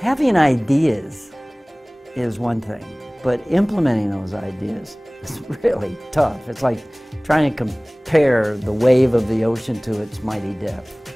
Having ideas is one thing, but implementing those ideas is really tough. It's like trying to compare the wave of the ocean to its mighty depth.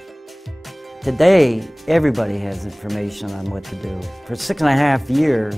Today, everybody has information on what to do. For six and a half years,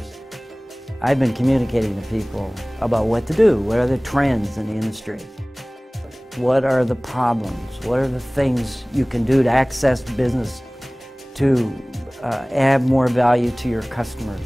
I've been communicating to people about what to do. What are the trends in the industry? What are the problems? What are the things you can do to access business, to uh, add more value to your customers,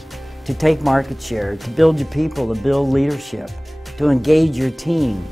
to take market share, to build your people, to build leadership, to engage your team?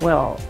Well,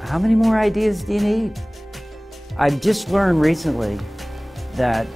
how many more ideas do you need? I've just learned recently that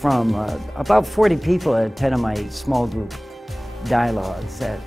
from uh, about 40 people at 10 of my small group dialogues that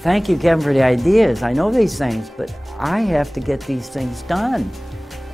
thank you Kevin for the ideas. I know these things, but I have to get these things done.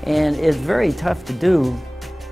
And it's very tough to do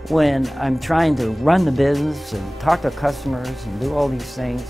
when I'm trying to run the business and talk to customers and do all these things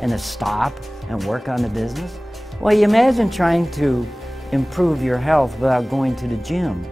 and to stop and work on the business. Well, you imagine trying to improve your health without going to the gym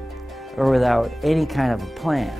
or without any kind of a plan.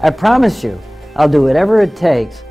I promise you, I'll do whatever it takes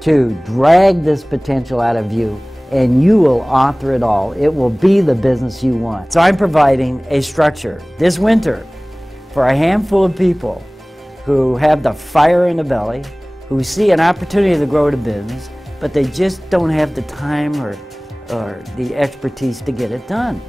to drag this potential out of you and you will author it all. It will be the business you want. So I'm providing a structure this winter for a handful of people who have the fire in the belly, who see an opportunity to grow the business, but they just don't have the time or, or the expertise to get it done.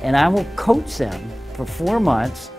And I will coach them for four months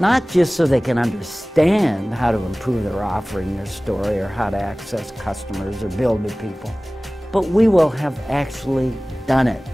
not just so they can understand how to improve their offering, their story, or how to access customers or build new people, but we will have actually done it.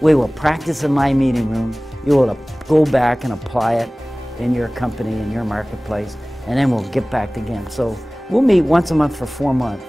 We will practice in my meeting room. You will go back and apply it in your company, in your marketplace, and then we'll get back again. So we'll meet once a month for four months,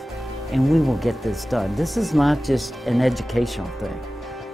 and we will get this done. This is not just an educational thing.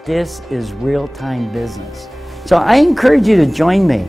This is real-time business. So I encourage you to join me